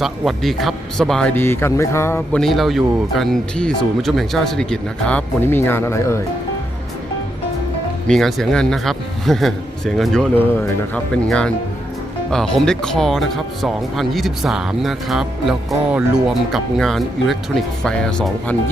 สวัสดีครับ สบายดีกันไหมครับ วันนี้เราอยู่กันที่ศูนย์ประชุมแห่งชาติเศรษฐกิจนะครับ วันนี้มีงานอะไรเอ่ย มีงานเสียเงินนะครับ เสียเงินเยอะเลยนะครับ เป็นงานโฮมเดคอร์นะครับ 2023 นะครับ แล้วก็รวมกับงานอิเล็กทรอนิกส์แฟร์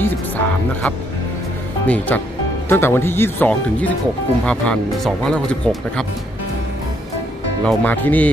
2023 นะครับ นี่จัดตั้งแต่วันที่ 22 ถึง 26 กุมภาพันธ์ 2566 นะครับ เรามาที่นี่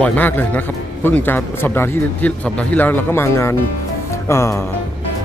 บ่อยมากเลยนะครับ พิ่งจะสัปดาห์ที่ที่สัปดาห์ที่แล้วเราก็มางาน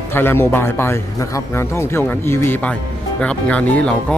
ไทยแลนด์โมบายไปนะครับงานท่องเที่ยวงาน EV ไปนะครับงานนี้เราก็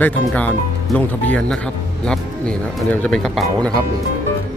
ได้ทำการลงทะเบียนนะครับ รับนี่นะอันนี้จะเป็นกระเป๋านะครับนี่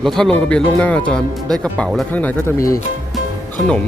แล้วถ้าลงทะเบียนล่วงหน้าจะได้กระเป๋าและข้างในก็จะมีขนม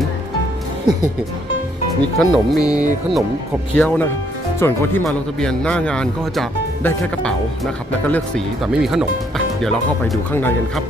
มีขนมมีขนมขบเคี้ยวนะครับส่วนคนที่มาลงทะเบียนหน้างานก็จะได้แค่กระเป๋านะครับ แล้วก็เลือกสีแต่ไม่มีขนมอะเดี๋ยวเราเข้าไปดูข้างในกันครับ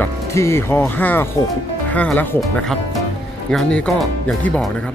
จัดที่ฮ5 6 5และ6นะครับ งานนี้ก็อย่างที่บอกนะครับ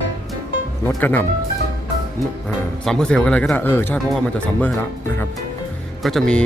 ลดกระนำซัมเมอร์เซลกันเลยก็ได้เออใช่เพราะว่ามันจะซัมเมอร์แล้วนะครับ ก็จะมี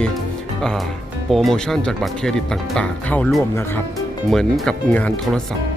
โปรโมชั่นจากบัตรเครดิตต่างๆ เข้าร่วมนะครับ เหมือนกับงานโทรศัพท์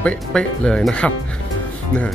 เป๊ะๆเลยนะครับนะ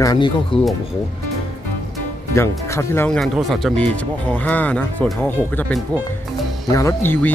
งานนี้ก็คือโอ้โหอย่างคราวที่แล้วงานโทรศัพท์จะมีเฉพาะฮ5นะ ส่วนฮ6ก็จะเป็นพวกงานรถ EV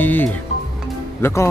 แล้วก็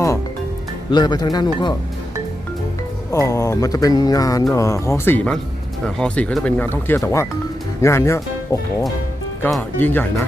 เลยไปทางด้านนู้นก็อ๋อมันจะเป็นงานเอ่อฮ4มั้งเอ่อฮ4ก็จะเป็นงานท่องเที่ยวแต่ว่างานเนี้ยโอ้โหก็ยิ่งใหญ่นะ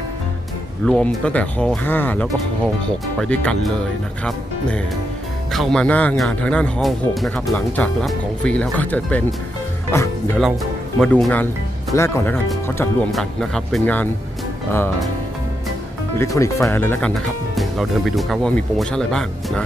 รวมตั้งแต่ฮ5แล้วก็ฮ6ไปด้วยกันเลยนะครับเนี่ยเข้ามาหน้างานทางด้านฮ6นะครับหลังจากรับของฟรีแล้วก็จะเป็นอะเดี๋ยวเรามาดูงานแรกก่อนแล้วกันเขาจัดรวมกันนะครับ เป็นงานอิเล็กทรอนิกส์แฟร์เลยแล้วกันนะครับ เราเดินไปดูครับว่ามีโปรโมชั่นอะไรบ้างนะ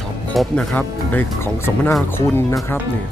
ช็อปครบนะครับได้ของสมนาคุณนะครับนี่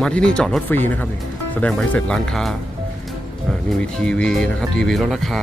มาที่นี่จอดรถฟรีนะครับนี่แสดงใบเสร็จร้านค้านี่มีทีวีนะครับทีวีลดราคา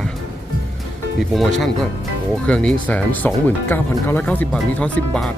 มีโปรโมชั่นด้วยโอ้เครื่องนี้แสนสองหมื่นเก้าพันเก้าร้อยเก้าสิบบาท มีทอนสิบบาท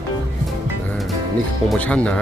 นี่คือโปรโมชั่นนะ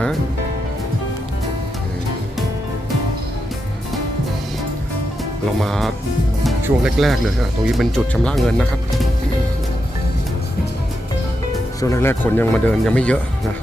เรามาช่วงแรก ๆ เลยตรงนี้เป็นจุดชำระเงินนะครับ ช่วงแรกๆ คนยังมาเดินยังไม่เยอะนะ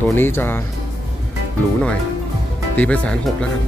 ตัวนี้จะหรูหน่อย ตีไปแสนหกแล้วกัน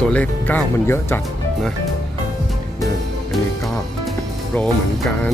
ตัวเลข 9 มันเยอะจัดนะเนี่ยอันนี้ก็โรเหมือนกัน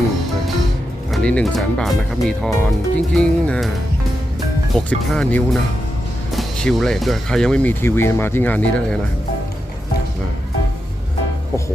อันนี้ 1 0 0 0 0แบาทนะครับ มีทอนกิ้งๆนะ65 นิ้วนะ คิวเลทด้วย ใครยังไม่มีทีวีมาที่งานนี้ได้เลยนะนะโอ้โห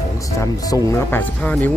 ของซัมซุงนะ 85 นิ้ว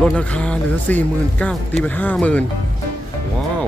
ลดราคาเหลือ 49,000ตีไป50,000 ว้าว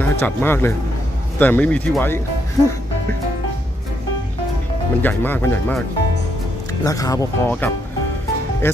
น่าจัดมากเลย แต่ไม่มีที่ไว้ มันใหญ่มาก มันใหญ่มาก ราคาพอๆกับ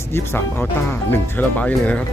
S23 Ultra 1เทราไบต์เลยนะครับ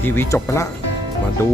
ทีวีจบไปละ มาดู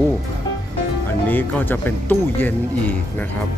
อันนี้ก็จะเป็นตู้เย็นอีกนะครับ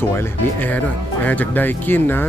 สวยๆเลย มีแอร์ด้วย แอร์จากไดกินนะ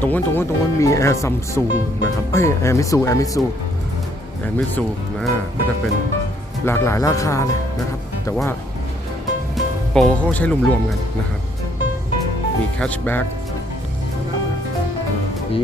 ตรงนั้นตรงนั้นตรงนั้นมีแอร์ซัมซุงนะครับเอ้ยแอร์มิซูแอร์มิซูแอร์มิซูนะก็จะเป็นหลากหลายราคาเลยนะครับ แต่ว่าโปรเขาใช้รวมๆกันนะครับ มีแคชแบ็กมี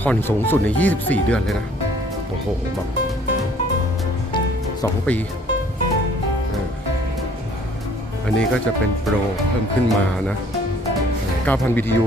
ผ่อนสูงสุดใน 24 เดือนเลยนะ โอ้โหแบบ2 ปี อันนี้ก็จะเป็นโปรเพิ่มขึ้นมานะ 9,000 BTU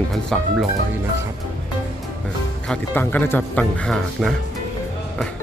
11,300 นะครับค่าติดตั้งก็น่าจะต่างหากนะ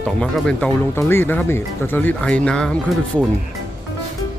ต่อมาก็เป็นเตาลงเตารีดนะครับนี่เตารีดไอ้น้ำเครื่องดูดฝุ่น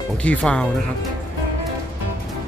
ของทีฟาวนะครับ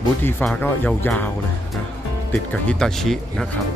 บูทีฟาก็ยาวๆเลยนะ ติดกับฮิตาชินะครับ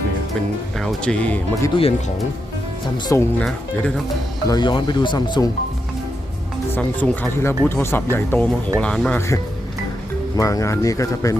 เนี่ยเป็น LG เมื่อกี้ตู้เย็นของซัมซุงนะ เดี๋ยวเดี๋ยวเราย้อนไปดูซัมซุงซัมซุงคราวที่แล้วบูธโทรศัพท์ใหญ่โตมาโหฬารมาก มางานนี้ก็จะเป็น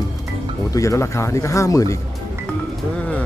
โอ้ตู้เย็นลดราคานี่ก็ห้าหมื่นอีก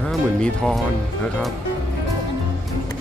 ห้าหมื่นมีทอนนะครับ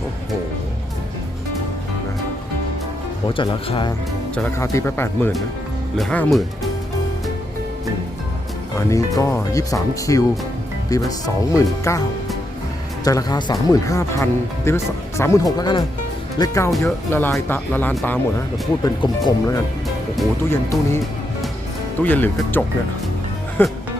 โอ้โหนะโหจัดราคาจัดราคาตีไปแปดหมื่นนะหลือห้าหมื่นอันนี้ก็23คิวตีไป29,000จากราคา35,000ตีไป36,000แล้วกันนะเลขเก้าเยอะละลายตาละลานตาหมดนะแต่พูดเป็นกลมๆแล้วกันโอ้โหตู้เย็นตู้นี้ ตู้เย็นหรือกระจกเนี่ย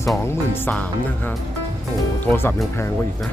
23,000นะครับ โอ้โหโทรศัพท์ยังแพงกว่าอีกนะ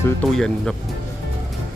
ซื้อตู้เย็นแบบ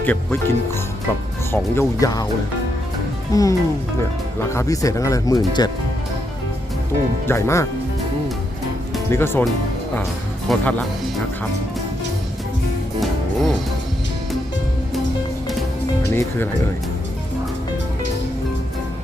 เก็บไว้กินแบบของยาวๆเลยอืมเนี่ยราคาพิเศษทั้งนั้นเลยหมื่นเจ็ดตู้ใหญ่มากอืมนี่ก็โซนอ่าโทรทัศน์ละนะครับอืมอันนี้คืออะไรเอ่ย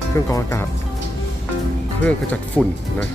เครื่องกรองอากาศ เครื่องขจัดฝุ่นนะ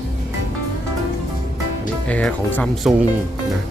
อันนี้แอร์ของซัมซุงนะ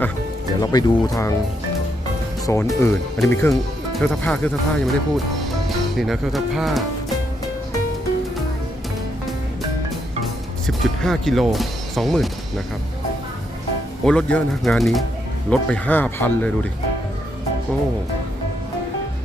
อะเดี๋ยวเราไปดูทางโซนอื่น อันนี้มีเครื่องเครื่องซักผ้าเครื่องซักผ้ายังไม่ได้พูดนี่นะเครื่องซักผ้า 10.5 กิโล 20,000 นะครับ โอ้ลดเยอะนะ งานนี้ลดไป 5,000 เลยดูดิ โอ้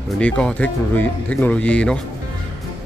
เดี๋ยวนี้ก็เทคโนโลยีเทคโนโลยีเนาะ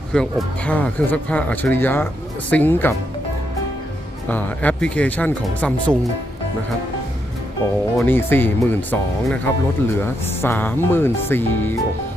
เครื่องอบผ้า เครื่องซักผ้าอัจฉริยะ ซิงกับอแอปพลิเคชันของซัมซุงนะครับโอ้นี่ 42,000นะครับ ลดเหลือ 34,000โอ้โห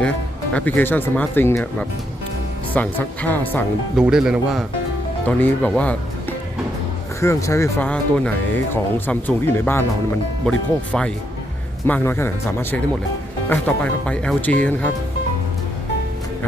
เนี่ยแอปพลิเคชัน Smart Thing เนี่ยแบบสั่งซักผ้าสั่งดูได้เลยนะว่า ตอนนี้แบบว่าเครื่องใช้ไฟฟ้าตัวไหนของซัมซุงที่อยู่ในบ้านเราเนี่ยมันบริโภคไฟมากน้อยแค่ไหนสามารถเช็คได้หมดเลยอะต่อไปก็ไป LG กันครับ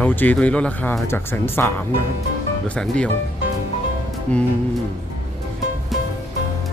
LG ตัวนี้ลดราคาจากแสนสามนะครับ เหลือแสนเดียว อืม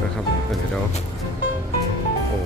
นะครับเดี๋ยวโอ้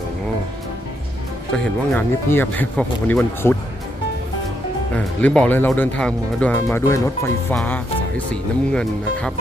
จะเห็นว่างานเงียบๆเลยเพราะวันนี้วันพุธอ่าลืมบอกเลยเราเดินทางมาด้วยมาด้วยรถไฟฟ้าสายสีน้ำเงินนะครับ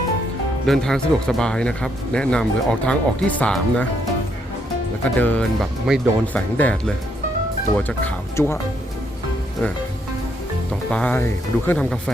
เดินทางสะดวกสบายนะครับ แนะนำเลยออกทางออกที่ 3 นะ แล้วก็เดินแบบไม่โดนแสงแดดเลย ตัวจะขาวจั๊วอะต่อไปมาดูเครื่องทำกาแฟ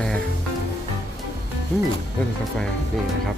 อืมเครื่อกาแฟนี่นะครับ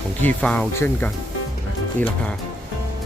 ของที่ฟาวเช่นกันนี่ราคา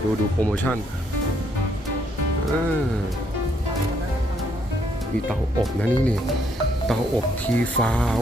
ดูดูโปรโมชั่นมีเตาอบนะนี่นี่เตาอบทีฟาว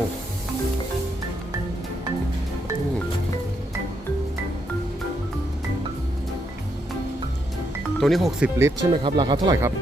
ตัวนี้ 60 ลิตร ใช่ไหมครับ ราคาเท่าไหร่ครับ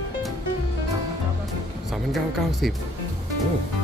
3,990โอ้อบ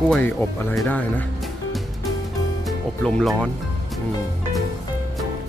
กล้วยอบอะไรได้นะ อบลมร้อนอม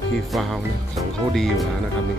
ที่ฟาวนะของเขาดีอยู่แล้วนะครับนี่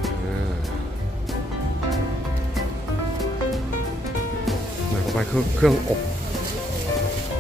หมายความว่าเครื่องเครื่องอบ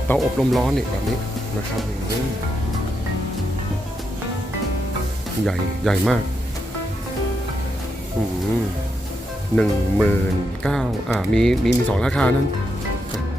เตาอบลมร้อนนี่แบบนี้นะครับนี่ใหญ่ใหญ่มากหนึ่งหมื่นเก้าอ่ามีมีมีสองราคานั้น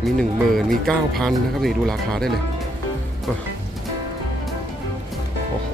มีหนึ่งหมื่นมีเก้าพันนะครับนี่ดูราคาได้เลยโอ้โห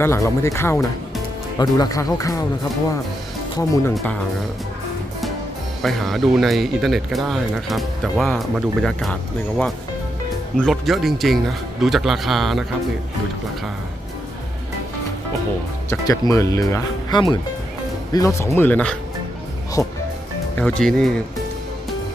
ด้านหลังเราไม่ได้เข้านะ เราดูราคาคร่าวๆนะครับ เพราะว่าข้อมูลต่างๆนะไปหาดูในอินเทอร์เน็ตก็ได้นะครับ แต่ว่ามาดูบรรยากาศเลยครับว่ามันลดเยอะจริง ๆ นะ ดูจากราคานะครับนี่ดูจากราคา โอ้โห จาก 70,000 เหลือ 50,000 นี่ลด 20,000 เลยนะโอ้ LG นี่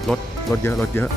ลดลดเยอะลดเยอะ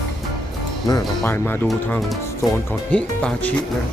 นะต่อไปมาดูทางโซนของฮิตาชินะครับ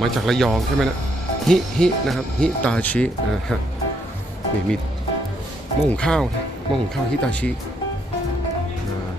มาจากระยองใช่ไหมนะฮิฮินะครับฮิตาชินะฮะนี่มีหม้อหุงข้าวนะหม้อหุงข้าวฮิตาชิ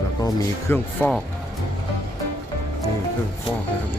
แล้วก็มีเครื่องฟอกนี่เครื่องฟอกนะครับ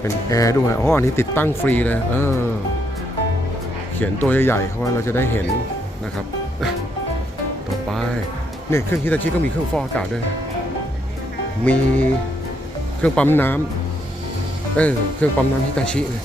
เป็นแอร์ด้วยอ๋ออันนี้ติดตั้งฟรีเลยเออเขียนตัวใหญ่ๆเขาไว้เราจะได้เห็นนะครับ ต่อไป เนี่ยเครื่องฮิตาชิก็มีเครื่องฟอกอากาศด้วย มีเครื่องปั๊มน้ำเออเครื่องปั๊มน้ำฮิตาชิเลย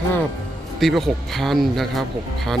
ห้าตีไปหกพันนะครับหกพัน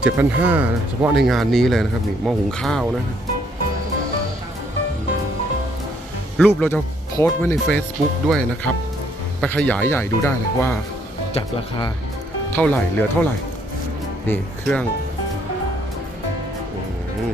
เจ็ดพันห้านะเฉพาะในงานนี้เลยนะครับนี่หม้อหุงข้าวนะรูปเราจะโพสต์ไว้ใน Facebook ด้วยนะครับ ไปขยายใหญ่ดูได้เลยว่าจากราคาเท่าไหร่เหลือเท่าไหร่ นี่เครื่อง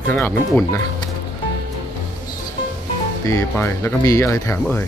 เครื่องอาบน้ำอุ่นนะ ตีไปแล้วก็มีอะไรแถมเอ่ย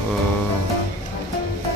เอ่อ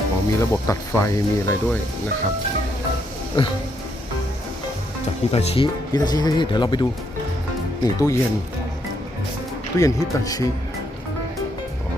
อ๋อมีระบบตัดไฟมีอะไรด้วยนะครับจากฮิตาชิฮิตาชิฮิตาชิเดี๋ยวเราไปดูนี่ตู้เย็น ตู้เย็นฮิตาชิอ๋อ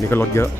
นี่ก็ลดเยอะ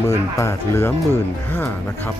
หมื่นแปดเหลือหมื่นห้านะครับ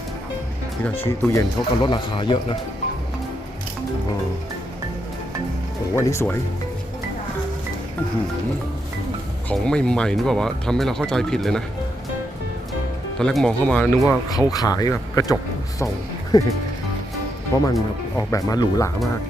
ฮิตาชิตู้เย็นเขาก็ลดราคาเยอะนะโอืมอันนี้สวยอื้อหือของใหม่ๆนี่แบบว่าทำให้เราเข้าใจผิดเลยนะ ตอนแรกมองเข้ามานึกว่าเขาขายแบบกระจกส่อง เพราะมันออกแบบมาหรูหรามาก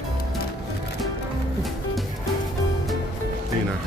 นี่นะ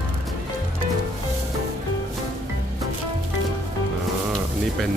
อ่าอันนี้เป็น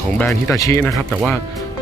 ของแบรนด์ฮิตาชินะครับ แต่ว่า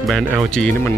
แบรนด์ LG นี่มัน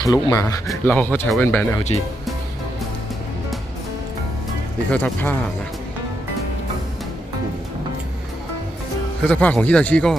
ทะลุมา เราเข้าใจว่าเป็นแบรนด์ LG นี่เครื่องซักผ้านะเครื่องซักผ้าของฮิตาชิก็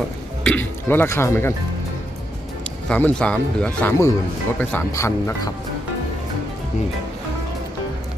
ลดราคาเหมือนกันสามหมื่นสามเหลือสามหมื่นลดไปสามพันนะครับ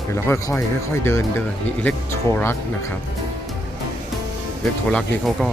เดี๋ยวเราค่อยๆค่อยๆเดินเดินนี่อิเล็กโทรักนะครับอิเล็กโทรักนี่เขาก็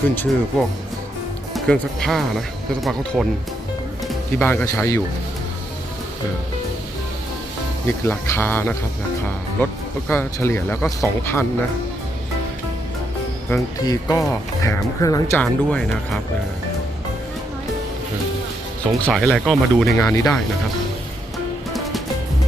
ขึ้นชื่อพวก เครื่องซักผ้านะเครื่องซักผ้าเขาทน ที่บ้านก็ใช้อยู่เออนี่คือราคานะครับ ราคารถก็เฉลี่ยแล้วก็2,000นะบางทีก็แถมเครื่องล้างจานด้วยนะครับสงสัยอะไรก็มาดูในงานนี้ได้นะครับ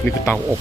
นี่คือเตาอบ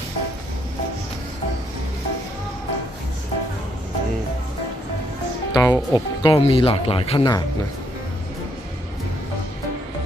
เตาอบก็มีหลากหลายขนาดนะ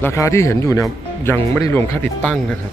ราคาที่เห็นอยู่เนี่ยยังไม่ได้รวมค่าติดตั้งนะครับ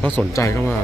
ถ้าสนใจก็มา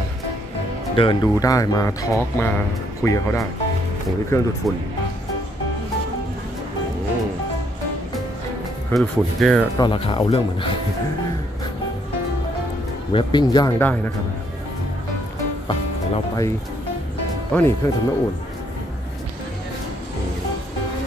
เดินดูได้มาทอล์กมาคุยกับเขาได้โอ้นี่เครื่องดูดฝุ่นเครื่องดูดฝุ่นเนี่ยก็ราคาเอาเรื่องเหมือนกันเวบปิ้งย่างได้นะครับไปเดี๋ยวเราไปเออนี่เครื่องทำน้ำอุ่น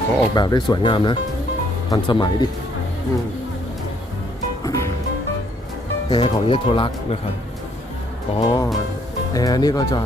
เขาออกแบบได้สวยงามนะ ทันสมัยดิอืม ร์ของอิเล็กโทรลักนะครับ อ๋อ แอร์นี่ก็จะ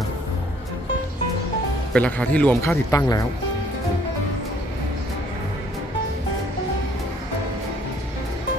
เป็นราคาที่รวมค่าติดตั้งแล้ว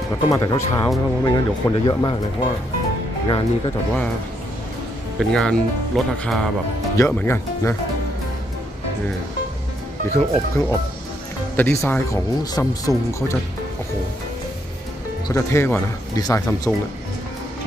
เราต้องมาแต่เช้าๆนะครับเพราะไม่งั้นเดี๋ยวคนจะเยอะมากเลย เพราะว่างานนี้ก็จัดว่าเป็นงานลดราคาแบบเยอะเหมือนกันนะนี่มีเครื่องอบเครื่องอบ แต่ดีไซน์ของซัมซุงเขาจะ โอ้โหเขาจะเท่กว่านะ ดีไซน์ซัมซุงอะ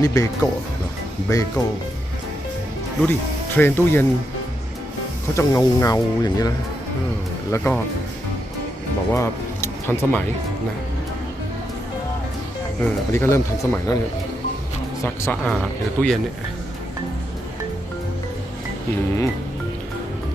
นี่เบโก้เหรอเบโก้ดูดิ เทรนตู้เย็นเขาจะเงาเงาอย่างนี้นะแล้วก็บอกว่าทันสมัยนะเอออันนี้ก็เริ่มทันสมัยแล้วเนี่ยซักสะอาดในตู้เย็นเนี่ย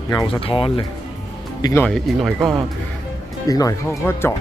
เงาสะท้อนเลย อีกหน่อยอีกหน่อยก็อีกหน่อยเขาก็เจาะ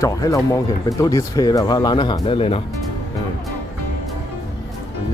เจาะให้เรามองเห็นเป็นตู้ดิสเพย์แบบว่าร้านอาหารได้เลยเนาะ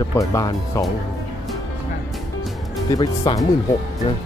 จะเปิดบานสองตีไปสามหมื่นหกนะ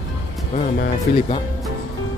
อ่ามาฟิลิปละ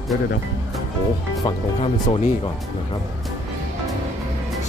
เดี๋ยวเดี๋ยวเดี๋ยวโอ้ฝั่งตรงข้ามเป็นโซนี่ก่อนนะครับ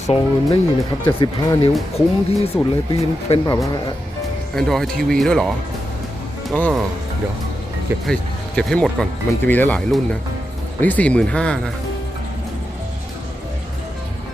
โซนี่นะครับ 75 นิ้วคุ้มที่สุดเลยปีนเป็นแบบว่า Android TV ด้วยเหรออ๋อเดี๋ยวเก็บให้เก็บให้หมดก่อน มันจะมีหลายๆรุ่นนะ อันนี้ 45,000นะ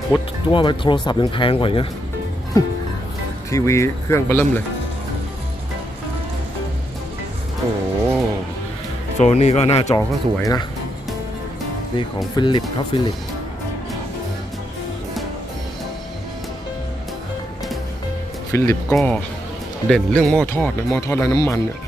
โคตรว่าไปโทรศัพท์ยังแพงกว่าอีกนะ ทีวีเครื่องเบลเริ่มเลย โอ้โซนี่ก็หน้าจอก็สวยนะ นี่ของฟิลิปครับฟิลิปฟิลิปก็เด่นเรื่องหม้อทอดนะหม้อทอดไร้น้ำมันเนี่ย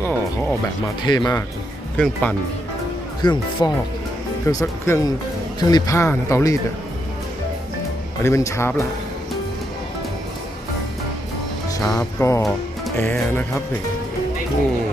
ก็เขาออกแบบมาเท่มาก เครื่องปั่น เครื่องฟอก เครื่องเครื่องเครื่องรีดผ้านะเตารีดเนี่ยอันนี้เป็นชาร์ปละ ชาร์ปก็แอร์นะครับนี่อืม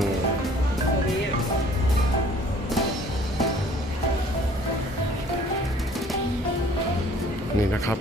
นี่นะครับ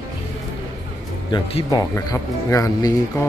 อย่างที่บอกนะครับ งานนี้ก็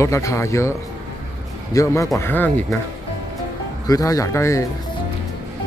ลดราคาเยอะ เยอะมากกว่าห้างอีกนะ คือถ้าอยากได้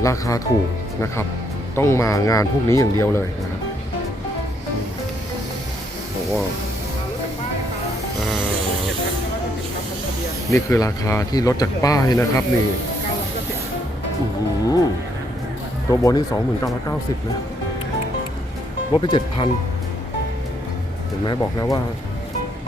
ราคาถูกนะครับ ต้องมางานพวกนี้อย่างเดียวเลยนะ นี่คือราคาที่ลดจากป้ายนะครับนี่อื้อหือตัวบนนี่สองหมื่นเก้าร้อยเก้าสิบนะ ลดไปเจ็ดพันเห็นไหมบอกแล้วว่า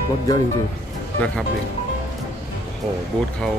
ลดเยอะจริงๆ นะครับนี่โอ้โหบูธเขา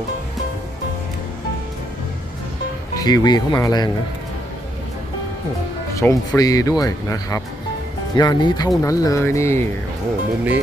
ทีวีเข้ามาแรงนะ ชมฟรีด้วยนะครับ งานนี้เท่านั้นเลยนี่ โอ้โหมุมนี้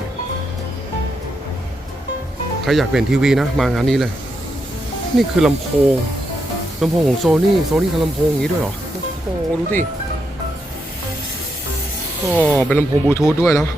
ครอยากเปลี่ยนทีวีนะ มางานนี้เลย นี่คือลำโพงลำโพงของโซนี่โซนี่ทำลำโพงอย่างนี้ด้วยเหรอ โอ้ดูดิก็เป็นลำโพงบลูทูธด้วยเนาะ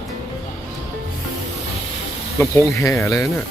ลำโพงแห่เลยนะเนี่ย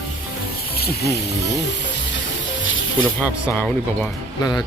คุณภาพซาวน์นี่แบบว่า น่าจะ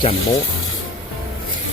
แจ่มโบ๊ะ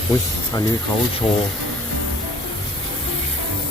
อุ้ยอันนี้เขาโชว์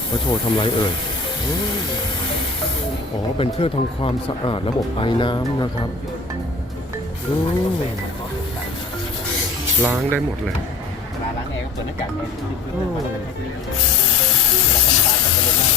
เขาโชว์ทำไรเอ่ย อ๋อ เป็นเครื่องทำความสะอาดระบบไอน้ำนะครับอืมล้างได้หมดเลยลาล้างแอร์ก็เปิดหน้ากากแอร์คือคือเปิดเป็นเทคนิคเวลาทำตากับกระโหลกหน้า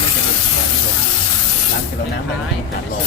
ไม่จะเป็นแบบนี้เลยล้างเสร็จแล้วน้ำมันขาดลง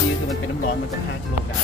ดีคือมันเป็นน้ำร้อนมันก็ฆ่าเชื้อโรคได้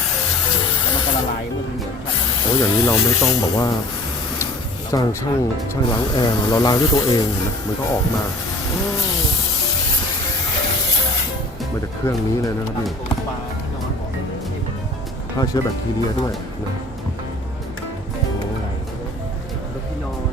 แล้วมันก็ละลายเมื่อมันเหนียวโอ้อย่างนี้เราไม่ต้องแบบว่า จ้างช่างช่างล้างแอร์เราล้างด้วยตัวเองเห็นะมันก็ออกมามาจากเครื่องนี้เลยนะครับนี่ตัวปลาที่นอนบอกฆ่าเชื้อแบคทีเรียด้วยนะโอ้รถที่นอน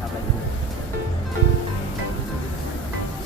ทำอะไรอยู่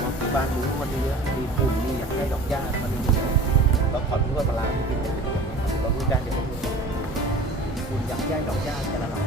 บางทีบ้านรู้วันเยอะมีฝุ่นมีอยากให้ดอกหญ้ามันมีเราถอดเพื่อมาล้างกินเรารู้ได้เดี๋ยว เรารู้ฝุ่นอยกยายดอกหญ้าจะละลาย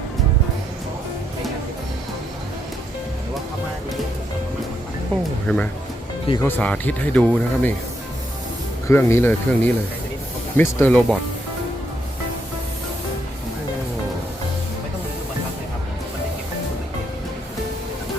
ไม่งั้นจะหรือว่าพม่าดีพม่ามันไหลโอ้เห็นไหมพี่เขาสาธิตให้ดูนะครับนี่ เครื่องนี้เลยเครื่องนี้เลยมิสเตอร์โรบอท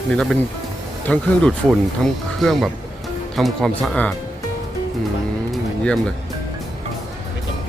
นี่นะเป็นทั้งเครื่องดูดฝุ่นทั้งเครื่องแบบทำความสะอาดอเยี่ยมเลย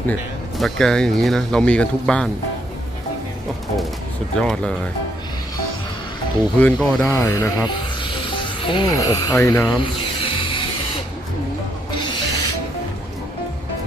เนี่ยตะแกรงอย่างนี้นะ เรามีกันทุกบ้าน โอ้โห สุดยอดเลย ถูพื้นก็ได้นะครับ โอ้อบไอน้ำ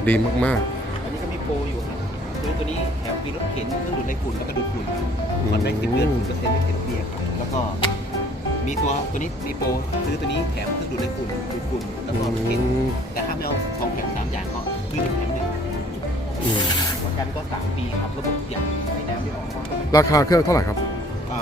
ดีมากำอันนี้ก็มีโปรอยู่ครับคือตัวนี้แถมฟรีรถเข็นเครื่องดูดไล่ฝุ่นแล้วก็ดูดฝุ่นครับอืมมันได้สิบเดือนสิบเปอร์เซ็นต์ไม่ติดเบี้ยครับแล้วก็มีตัวตัวนี้มีโปรซื้อตัวนี้แถมเครื่องดูดไล่ฝุ่นดูดฝุ่นแล้วก็รถเข็นแต่ถ้าไม่เอาสองแถมสามอย่างก็คือหนึ่งแถมหนึ่ง อืม กันก็สามปีครับระบบทุกอย่างให้น้ำไม่ออกก็ไม่ราคาเครื่องเท่าไหร่ครับ อ่า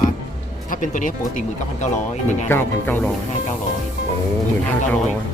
ถ้าเป็นตัวนี้ปกติหมื่นเก้าพันเก้าร้อย19,900ห้าเก้าร้อยโอ้หมื่นห้าเก้าร้อย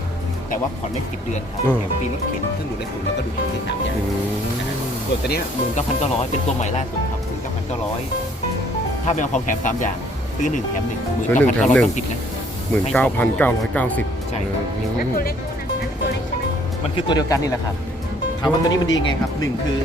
แต่ว่าผ่อนได้สิบเดือนครับเออแถมฟรีรถเข็นเครื่องดูดไล่ฝุ่นแล้วก็ดูดฝุ่นสามอย่างอืมส่วนตัวนี้หมื่นเก้าพันเก้าร้อยเป็นตัวใหม่ล่าสุดครับหมื่นเก้าพันเก้าร้อยถ้าไม่เอาของแถมสามอย่าง ซื้อหนึ่งแถมหนึ่งหมื่นซื้อเก้าหนึ่พังนแถมเก้าร้อยหนึ่งเก้าสิบนะ หมื่นเก้าพันเก้าร้อยเก้าสิบใช่อืมแล้วตัวเล็กนะอันนั้นตัวเล็กใช่ไหมมันคือตัวเดียวกันนี่แหละครับถามว่าตัวนี้มันดีไงครับหนึ่งคือ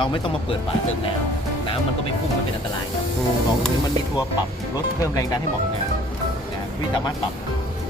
เราไม่ต้องมาเปิดฝาเติมน้ำน้ำมันก็ไม่พุ่งมันเป็นอันตรายครับสองคือมันมีตัวปรับลดเพิ่มแรงดันให้เหมาะกับน้ำนะที่สามารถปรับ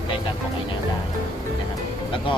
แรงดันของไอ้น้ำได้นะครับแล้วก็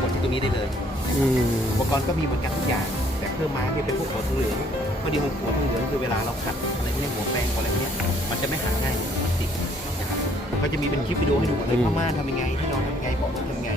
กดที่ตัวนี้ได้เลยอืมอุปกรณ์ก็มีเหมือนกันทุกอย่าง แต่เพิ่มมาที่เป็นพวกหัวทองเหลืองพอดีหัวทองเหลืองคือเวลาเราขัดอะไรพวกนี้หัวแปรงหัวอะไรพวกนี้มันจะไม่หักง่ายเหมือนพลาสติกนะครับก็จะมีเป็นคลิปวิดีโอให้ดูหมดเลยพ่อม่านทำยังไงที่นอนทำยังไงเบาะรถทำยังไง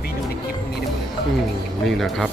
ไปดูในคลิปพวกนี้ได้หมดเลยครับอืมนี่นะครับ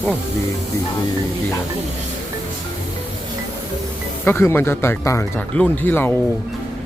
โอ้ดีดีดีดีดีเลยก็คือมันจะแตกต่างจากรุ่นที่เรา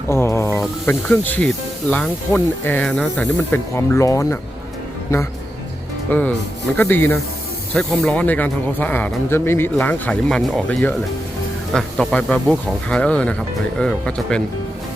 เออเป็นเครื่องฉีดล้างพ่นแอร์นะ แต่นี่มันเป็นความร้อนอะนะเออมันก็ดีนะ ใช้ความร้อนในการทำความสะอาดนะมันจะไม่มีล้างไขมันออกได้เยอะเลยอะต่อไปปลาบูของไฮเออร์นะครับไฮเออร์ก็จะเป็น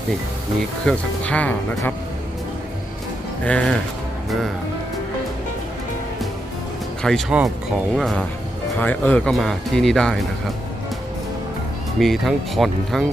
นี่มีเครื่องซักผ้านะครับแอร์อ่า ใครชอบของไฮเออร์ก็มาที่นี่ได้นะครับ มีทั้งผ่อนทั้ง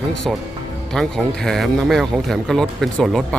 ทั้งสดทั้งของแถมนะไม่เอาของแถมก็ลดเป็นส่วนลดไป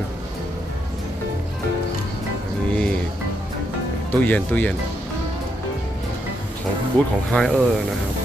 นะนี่ตู้เย็นตู้เย็นของบูธของไฮเออร์นะครับ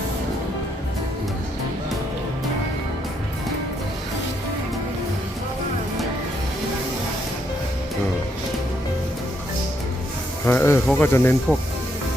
เออเขาก็จะเน้นพวก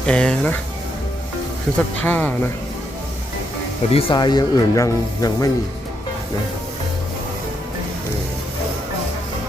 แอร์นะเครื่องซักผ้านะ แต่ดีไซน์อย่างอื่นยังยังไม่มีนะ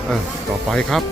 อะต่อไปครับ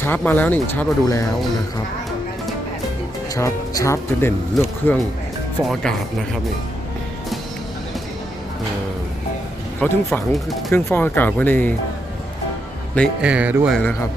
ชาร์ปมาแล้วนี่ชาร์ปเราดูแล้วนะครับ ชาร์ปชาร์ปจะเด่นเลือกเครื่องฟออากาศนะครับนี่เออเขาถึงฝังเครื่องฟอกอากาศไว้ในในแอร์ด้วยนะครับ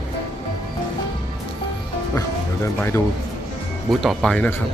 ดี๋ยวเดินไปดูบูธต่อไปนะครับ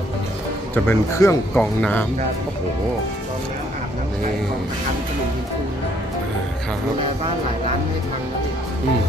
จะเป็นเครื่องกรองน้ำโอ้โหตอนน้ำอาบน้ำนี่ของคันสนิมหินปูนนะอ่าครับดูแลบ้านหลายร้านไม่พังนะพี่อืม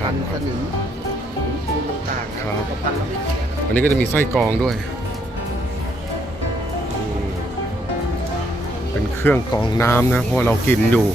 คคัรับนสนิมปูนต่างๆครับกัปันเราไม่เสียอันนี้ก็จะมีไส้กรองด้วยอืมเป็นเครื่องกรองน้ำนะเพราะว่าเรากินอยู่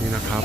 นี่นะครับ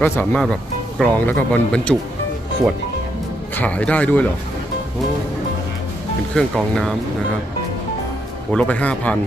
ก็สามารถแบบกรองแล้วก็บรรจุขวดขายได้ด้วยเหรอเป็นเครื่องกรองน้ำนะครับโหลดไปห้าพัน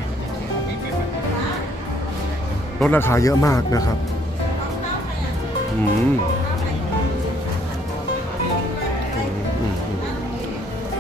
ลดราคาเยอะมากนะครับอืม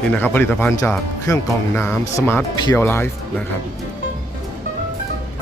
นี่นะครับผลิตภัณฑ์จากเครื่องกรองน้ำ Smart Pure Life นะครับ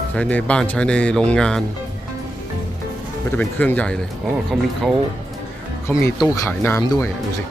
ใช้ในบ้านใช้ในโรงงาน ก็จะเป็นเครื่องใหญ่เลยอ๋อเขามีเขาเขามีตู้ขายน้ำด้วยดูสิ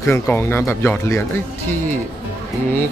เครื่องกรองน้ำแบบหยอดเหรียญเอ้ยที่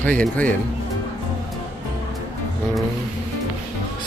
ใครเห็นใครเห็น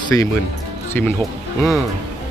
สี่หมื่นสี่หมื่นหก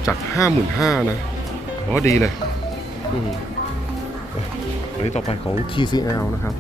จากห้าหมื่นห้านะอ๋อดีเลยอือวันนี้ต่อไปของ TCL นะครับ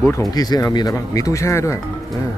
บูธของ TCL มีอะไรบ้าง มีตู้แช่ด้วยอ่า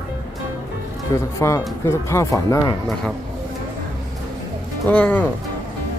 เครื่องซักผ้าเครื่องซักผ้าฝาหน้านะครับก็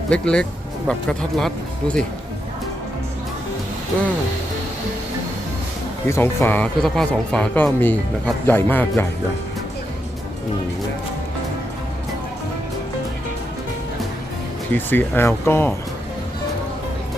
เล็กๆ แบบกระทัดรัดดูสิก็มีสองฝาเครื่องซักผ้าสองฝาก็มีนะครับ ใหญ่มากใหญ่ใหญ่อืม TCL ก็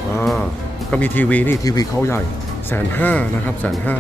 อ่าก็มีทีวีนี่ทีวีเขาใหญ่แสนห้านะครับแสนห้า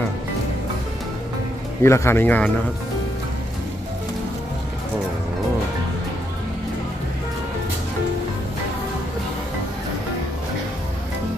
มีราคาในงานนะครับ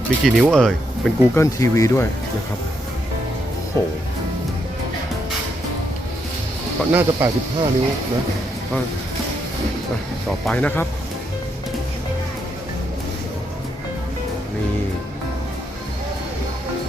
มีกี่นิ้วเอ่ย เป็น Google TV ด้วยนะครับโอ้โหก็น่าจะ 85 นิ้วนะอะอะต่อไปนะครับ นี่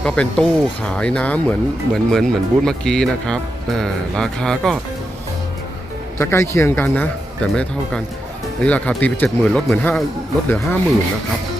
ก็เป็นตู้ขายน้ำเหมือนเหมือนเหมือนเหมือนบูธเมื่อกี้นะครับอ่าราคาก็จะใกล้เคียงกันนะ แต่ไม่เท่ากัน อันนี้ราคาตีไปเจ็ดหมื่นลดเหมือนห้าลดเหลือห้าหมื่นนะครับก็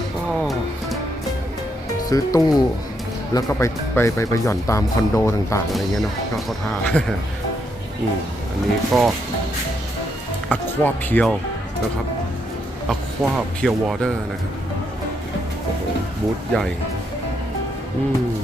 ซื้อตู้ แล้วก็ไปไปไปไปหย่อนตามคอนโดต่างๆอะไรเงี้ยเนาะก็เขาท่าอืมอันนี้ก็ Aqua Pure นะครับ Aqua Pure Water นะครับโอ้โหบูธใหญ่ อืม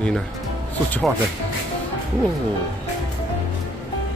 นี่นะ สุดยอดเลยโอ้โห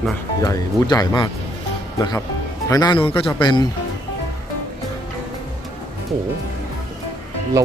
นะใหญ่บูธใหญ่มากนะครับ ทางด้านโน้นก็จะเป็นโอ้โหเรา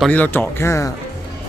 ตอนนี้เราเจาะแค่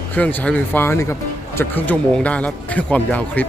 เครื่องใช้ไฟฟ้านี่ครับจะครึ่งชั่วโมงได้แล้วแค่ความยาวคลิป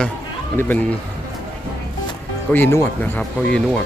นะอันนี้เป็นเก้าอี้นวดนะครับเก้าอี้นวด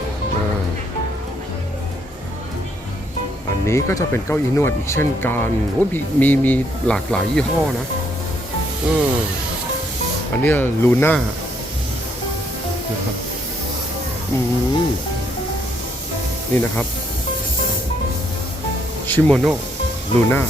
อันนี้ก็จะเป็นเก้าอี้นวดอีกเช่นกันโอ้มีมีมีหลากหลายยี่ห้อนะเอออันนี้ลูน่านะครับอืมนี่นะครับชิโมโน ลูน่า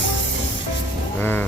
อ่า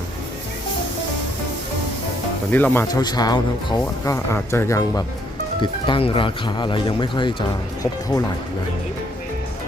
ตอนนี้เรามาเช้าๆนะเขาก็อาจจะยังแบบติดตั้งราคาอะไรยังไม่ค่อยจะครบเท่าไหร่นะ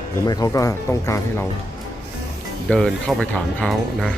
หรือไม่เขาก็ต้องการให้เราเดินเข้าไปถามเขานะ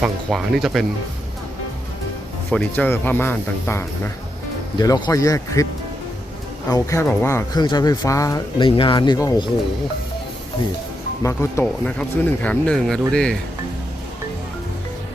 ฝั่งขวานี่จะเป็นเฟอร์นิเจอร์ผ้าม่านต่างๆนะ เดี๋ยวเราค่อยแยกคลิป เอาแค่แบบว่าเครื่องใช้ไฟฟ้าในงานนี่ก็โอ้โหนี่ มาโกโตะนะครับ ซื้อหนึ่งแถมหนึ่งอะดูดิ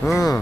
อ่า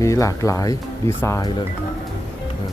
มีหลากหลายดีไซน์เลยอ่า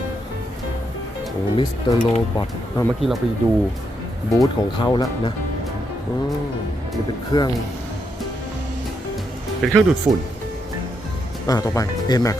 โอ้มิสเตอร์โรบอทเมื่อกี้เราไปดูบูธของเขาแล้วนะอืมอันนี้เป็นเครื่อง เป็นเครื่องดูดฝุ่น อ่า ต่อไป AMAX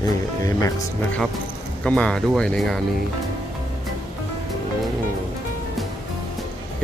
เอ AMAX นะครับ ก็มาด้วยในงานนี้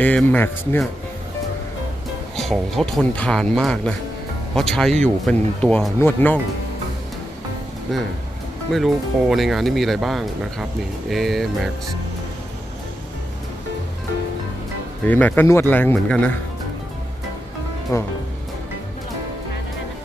AMAX เนี่ยของเขาทนทานมากนะ เพราะใช้อยู่เป็นตัวนวดน่องเนี่ยไม่รู้โปรในงานนี้มีอะไรบ้างนะครับ นี่ AMAX AMAX ก็นวดแรงเหมือนกันนะอ๋อ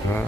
อ่า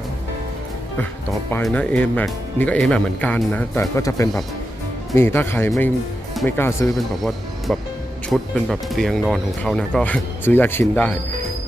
อะต่อไปนะ a m a x นี่ก็ a m a x เหมือนกันนะ แต่ก็จะเป็นแบบ นี่ถ้าใครไม่ไม่กล้าซื้อเป็นแบบว่าแบบ ชุดเป็นแบบเตียงนอนของเขานะก็ซื้อแยกชิ้นได้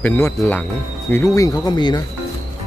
เป็นนวดหลัง มีลู่วิ่งเขาก็มีนะ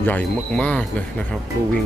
ใหญ่มากๆเลยนะครับลู่วิ่ง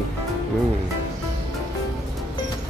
อืม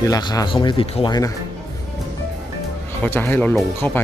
นี่ราคาเขาไม่ได้ติดเข้าไว้นะเขาจะให้เราหลงเข้าไป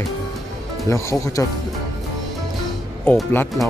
แล้วเขาก็จะโอบรัดเรา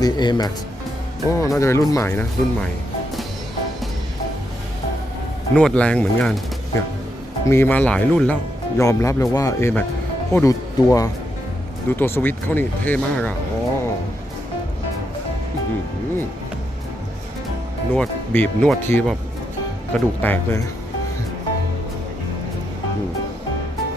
นี่ A-Max โอ้น่าจะเป็นรุ่นใหม่นะ รุ่นใหม่ นวดแรงเหมือนกันเนี่ยมีมาหลายรุ่นแล้ว ยอมรับเลยว่า A-Max โอ้ดูตัวดูตัวสวิตช์เขานี่เท่มากอะอ๋อนวดบีบนวดทีแบบกระดูกแตกเลย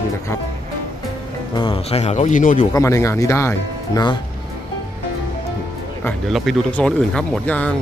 นี่นะครับอ่าใครหาเก้าอี้นวดอยู่ก็มาในงานนี้ได้นะอะเดี๋ยวเราไปดูตรงโซนอื่นครับ หมดยัง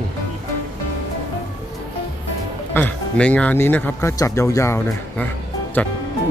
อะในงานนี้นะครับก็จัดยาวๆนะนะ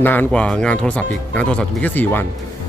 นานกว่างานโทรศัพท์อีก งานโทรศัพท์จะมีแค่4วัน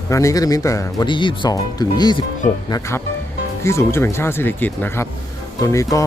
งานนี้ก็จะมีแต่วันที่ 22 ถึง 26 นะครับ ที่ศูนย์ประชุมแห่งชาติเศรษฐกิจนะครับ ตรงนี้ก็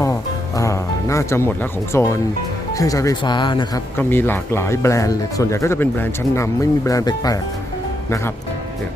น่าจะหมดแล้วของโซนเครื่องใช้ไฟฟ้านะครับ ก็มีหลากหลายแบรนด์เลยส่วนใหญ่ก็จะเป็นแบรนด์ชั้นนำไม่มีแบรนด์แปลกๆนะครับเนี่ย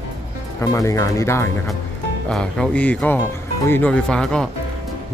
ก็มาในงานนี้ได้นะครับเก้าอี้ก็เก้าอี้นวดไฟฟ้าก็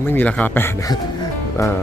ไม่มีราคาแปดนะเอ่อ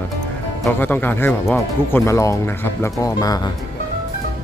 เราก็ต้องการให้แบบว่าทุกคนมาลองนะครับ แล้วก็มา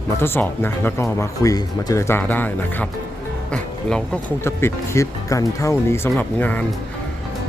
มาทดสอบนะแล้วก็มาคุยมาเจรจาได้นะครับเราก็คงจะปิดคลิปกันเท่านี้สำหรับงาน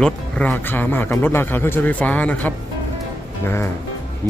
ลดราคามหากรรมลดราคาเครื่องใช้ไฟฟ้านะครับนะ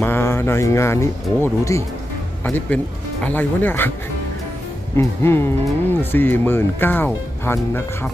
มาในงานนี้โอ้ดูที่อันนี้เป็นอะไรวะเนี่ยอือหือสี่หมื่นเก้าพันนะครับ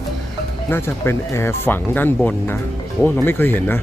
น่าจะเป็นแอร์ฝังด้านบนนะ โอ้ เราไม่เคยเห็นนะ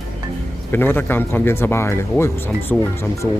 เป็นนวัตกรรมความเย็นสบายเลย โอ้ยซัมซุงซัมซุง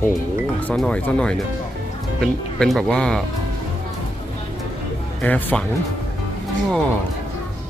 โอ้โหซะหน่อยซะหน่อยเนี่ย เป็น เป็นแบบว่า แอร์ฝังอ๋อ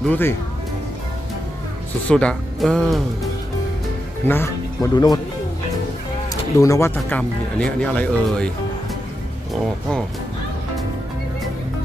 ดูสิ สุดๆอะเออ นะ มาดูนวัตดูนวัตกรรมอันนี้ อันนี้อะไรเอ่ยอ๋อพ่อ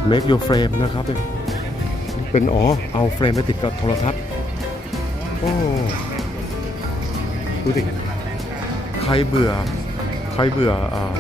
make your frame นะครับ เป็นอ๋อ เอาเฟรมไปติดกับโทรทัศน์โอ้ดูสิใครเบื่อ ใครเบื่อ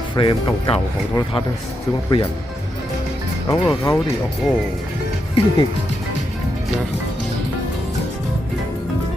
เฟรมเก่าๆของโทรทัศน์ซื้อมาเปลี่ยนเอากับเขาดิโอ้โหนะ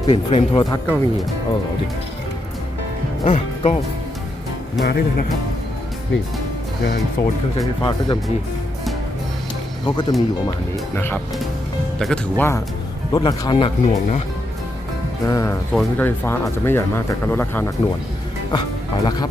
เปลี่ยนเฟรมโทรทัศน์ก็มีเออเอาดิอะก็มาได้เลยนะครับ นี่งานโซนเครื่องใช้ไฟฟ้าก็จะมีเขาก็จะมีอยู่ประมาณนี้นะครับ แต่ก็ถือว่าลดราคาหนักหน่วงนะโซนเครื่องใช้ไฟฟ้าอาจจะไม่ใหญ่มากแต่ก็ลดราคาหนักหน่วงอะเอาละครับ